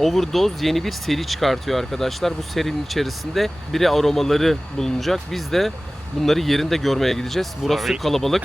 Overdose yeni bir seri çıkartıyor arkadaşlar. Bu serinin içerisinde biri aromaları bulunacak. Biz de bunları yerinde görmeye gideceğiz. Burası kalabalık.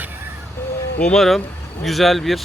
Umarım güzel bir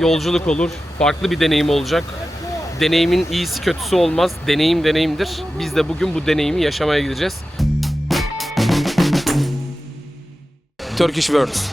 yolculuk olur. Farklı bir deneyim olacak. Deneyimin iyisi kötüsü olmaz. Deneyim deneyimdir. Biz de bugün bu deneyimi yaşamaya gideceğiz. Turkish words.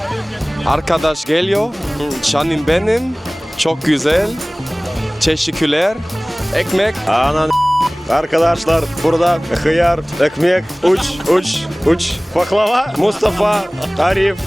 Arkadaş geliyor. Canım benim. Çok güzel. Teşekkürler. Ekmek. Anan Arkadaşlar burada hıyar, ekmek, uç, uç, uç, baklava, Mustafa, Arif.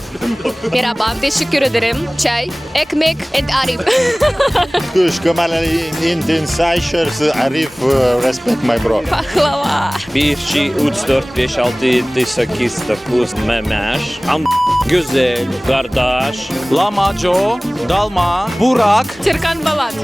Merhaba, teşekkür ederim. Çay, ekmek, et arif. Kuş, Kemal Intin, Sayşers, Arif, uh, respect my bro. Baklava. 1, 2, 3, 4, 5, 6, 7, 8, 9, memeş. Am güzel, kardeş. Lamaco, Dalma, Burak, Serkan Balat.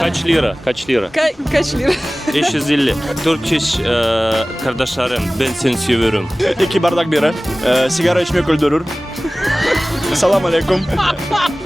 Kaç lira? Kaç lira? Ka- kaç lira? 550. Turkish e, kardeşlerim ben seni seviyorum. iki bardak bira, e, sigara içmek öldürür. Selam aleyküm.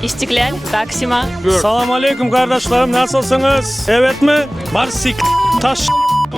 İstiklal, Taksim'a. Salam aleyküm kardeşlerim nasılsınız? Evet mi? Barsik taş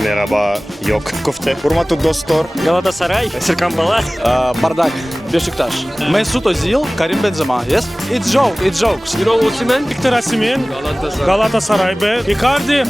Merhaba, yok köfte. Hurmatlı dostlar, Galatasaray, Serkan Balat. E, bardak, Beşiktaş. Mesut Özil, Karim Benzema. Yes? It's joke, it's jokes. You know Osimhen? Victor Osimhen, Galatasaray. Galatasaray be. Icardi,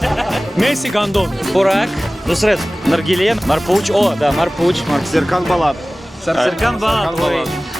Messi Gandon. Burak, Nusret, Nargile, Marpuç, o da Marpuç, Serkan Balat. Serkan Balat,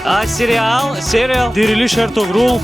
A, serial, serial. Diriliş Ertuğrul,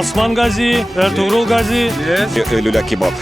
Osman Gazi, Ertuğrul Gazi. Lüle kebap.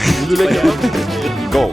Go.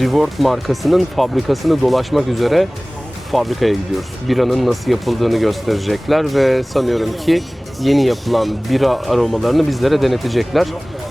Reward markasının fabrikasını dolaşmak üzere fabrikaya gidiyoruz. Biranın nasıl yapıldığını gösterecekler ve sanıyorum ki yeni yapılan bira aromalarını bizlere denetecekler.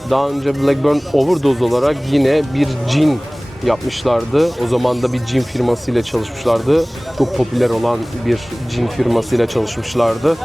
Daha önce Blackburn Overdose olarak yine bir gin yapmışlardı. O zaman da bir gin firmasıyla çalışmışlardı. Çok popüler olan bir gin firmasıyla çalışmışlardı.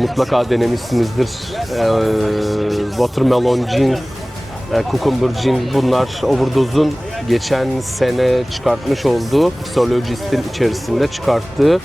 Mutlaka denemişsinizdir. Ee, Watermelon gin, e, Cucumber Gin bunlar Overdose'un geçen sene çıkartmış olduğu Sologist'in içerisinde çıkarttığı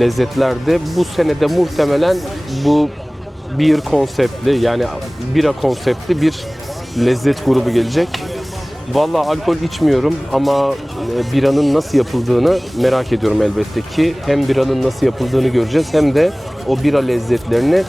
lezzetlerdi. Bu senede muhtemelen bu bir konseptli yani bira konseptli bir lezzet grubu gelecek. Valla alkol içmiyorum ama e, biranın nasıl yapıldığını merak ediyorum elbette ki. Hem biranın nasıl yapıldığını göreceğiz hem de o bira lezzetlerini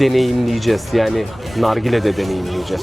deneyimleyeceğiz. Yani nargile de deneyimleyeceğiz.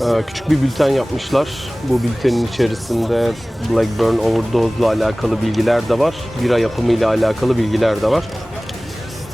Ee, Küçük bir bülten yapmışlar. Bu bültenin içerisinde Blackburn Overdose ile alakalı bilgiler de var. Bira yapımı ile alakalı bilgiler de var.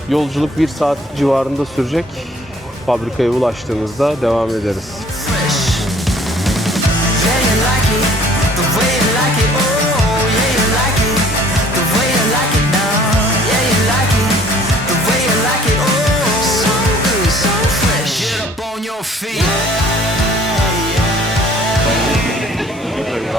Yolculuk bir saat civarında sürecek. Fabrikaya ulaştığımızda devam ederiz.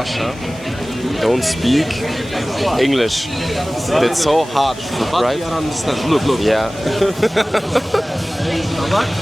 Russia don't speak English. That's so hard, right? understand. Look, look. Yeah.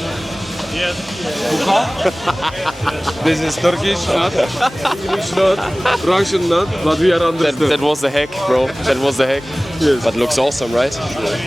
This is Turkish, not English, not Russian, not, but we are That, understood. that was the hack, bro. That was the hack. Yes. But looks awesome, right?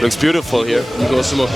Looks beautiful here. We go smoke.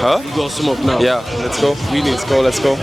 Huh? We go smoke now. Yeah, let's go. We need. Let's go, let's go.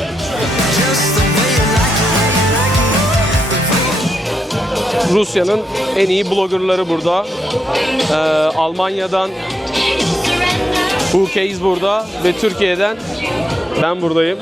Rusya'nın en iyi bloggerları burada. Ee, Almanya'dan Hukeyiz burada ve Türkiye'den ben buradayım.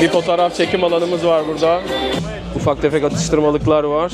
Bir fotoğraf çekim alanımız var burada. Ufak tefek atıştırmalıklar var.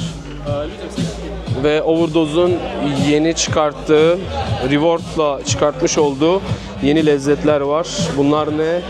Ve Overdose'un yeni çıkarttığı, Reward'la çıkartmış olduğu yeni lezzetler var. Bunlar ne?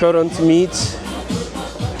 Current Meat,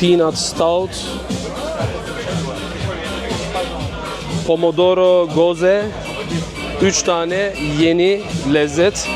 Peanut Stout, Pomodoro Goze 3 tane yeni lezzet.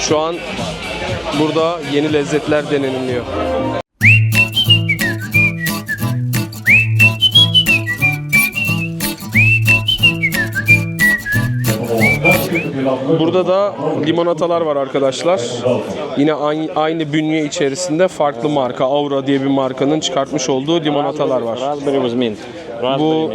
Şu an burada yeni lezzetler deneniliyor. Burada da limonatalar var arkadaşlar. Yine aynı, aynı bünye içerisinde farklı marka Aura diye bir markanın çıkartmış olduğu limonatalar var. Raspberry with mint. Bu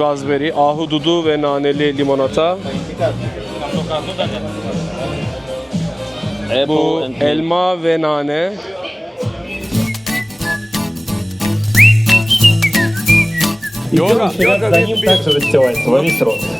raspberry, ahududu ve naneli limonata. Apple Bu and milk. elma ve nane. Yoga.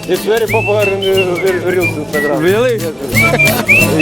It's very popular in uh, Reels Instagram. Really?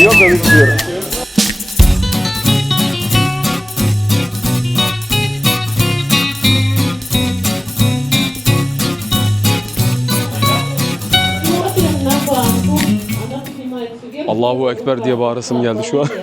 Yoga with beer. Allahu Ekber diye bağırasım geldi şu an.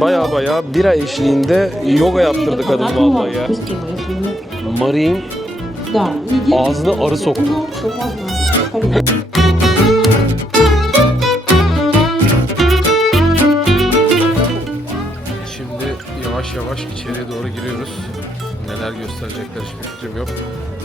Baya baya bira eşliğinde yoga yaptırdı kadın vallahi ya. Marin ağzına arı soktu. Şimdi yavaş yavaş içeriye doğru giriyoruz Neler gösterecekler hiçbir fikrim yok.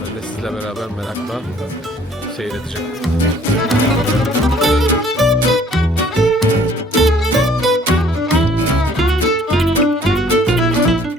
Ben de sizle beraber merakla seyredeceğim.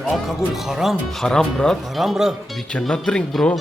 Alkogol haram. Haram brat. Haram bro. We cannot drink bro.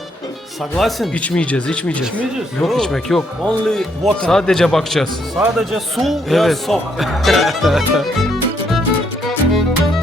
Согласен. İçmeyeceğiz, içmeyeceğiz. İçmeyeceğiz? Yok Bro. içmek yok. Only water. Sadece bakacağız. Sadece su ve Evet. sok.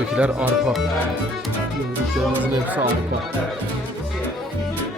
Buradakiler arpa. Gördüklerinizin hepsi arpa.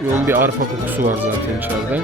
Yoğun bir arpa kokusu var zaten içeride.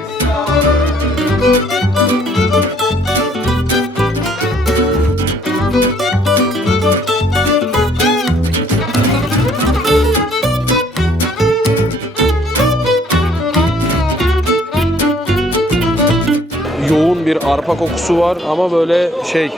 Yoğun bir arpa kokusu var ama böyle şey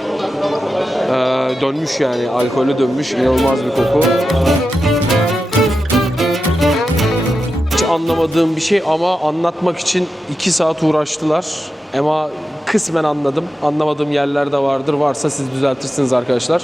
dönmüş yani alkolü dönmüş inanılmaz bir koku. Hiç anlamadığım bir şey ama anlatmak için 2 saat uğraştılar. Ama kısmen anladım. Anlamadığım yerler de vardır. Varsa siz düzeltirsiniz arkadaşlar.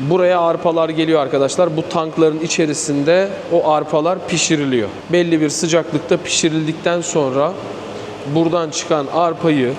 Buraya arpalar geliyor arkadaşlar. Bu tankların içerisinde o arpalar pişiriliyor. Belli bir sıcaklıkta pişirildikten sonra buradan çıkan arpayı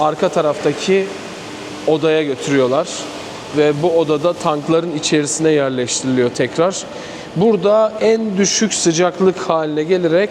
arka taraftaki odaya götürüyorlar ve bu odada tankların içerisine yerleştiriliyor tekrar. Burada en düşük sıcaklık haline gelerek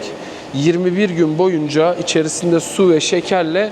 21 gün boyunca içerisinde su ve şekerle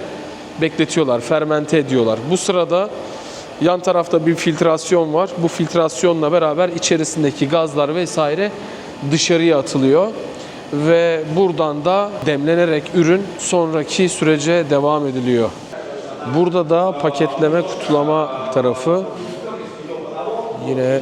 bekletiyorlar, fermente ediyorlar. Bu sırada yan tarafta bir filtrasyon var. Bu filtrasyonla beraber içerisindeki gazlar vesaire dışarıya atılıyor ve buradan da demlenerek ürün sonraki sürece devam ediliyor. Burada da paketleme, kutulama tarafı. Yine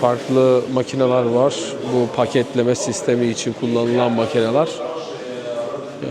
farklı makineler var. Bu paketleme sistemi için kullanılan makineler.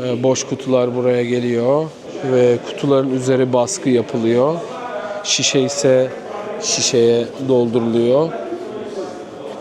Ee, Boş kutular buraya geliyor ve kutuların üzeri baskı yapılıyor. Şişe ise şişeye dolduruluyor.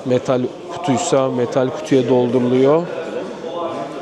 Metal kutuysa metal kutuya dolduruluyor.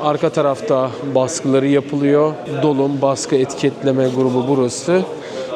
Arka tarafta baskıları yapılıyor. Dolum baskı etiketleme grubu burası.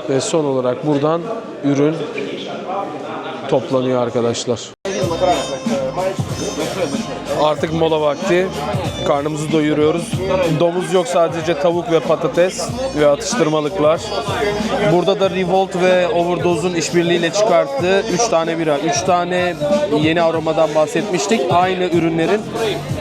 Ve son olarak buradan ürün toplanıyor arkadaşlar. Artık mola vakti. Karnımızı doyuruyoruz. Domuz yok sadece tavuk ve patates ve atıştırmalıklar. Burada da Revolt ve Overdose'un işbirliğiyle çıkarttığı 3 tane bira. 3 tane yeni aromadan bahsetmiştik. Aynı ürünlerin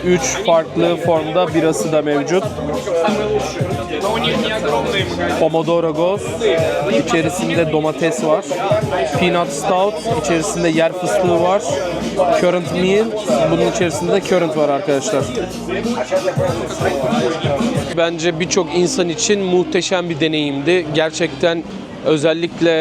3 farklı formda birası da mevcut. Pomodoro Ghost. İçerisinde domates var. Peanut Stout. içerisinde yer fıstığı var. Currant Meal. Bunun içerisinde de currant var arkadaşlar. Bence birçok insan için muhteşem bir deneyimdi. Gerçekten özellikle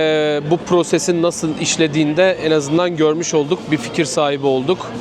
bu prosesin nasıl işlediğinde en azından görmüş olduk. Bir fikir sahibi olduk.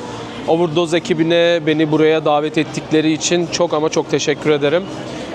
Overdose ekibine beni buraya davet ettikleri için çok ama çok teşekkür ederim.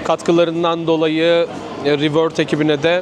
Katkılarından dolayı e, Revert ekibine de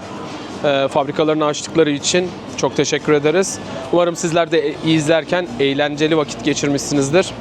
e, fabrikalarını açtıkları için çok teşekkür ederiz. Umarım sizler de e- izlerken eğlenceli vakit geçirmişsinizdir.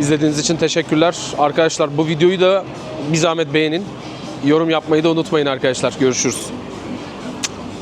İzlediğiniz için teşekkürler. Arkadaşlar bu videoyu da bir zahmet beğenin. Yorum yapmayı da unutmayın arkadaşlar. Görüşürüz.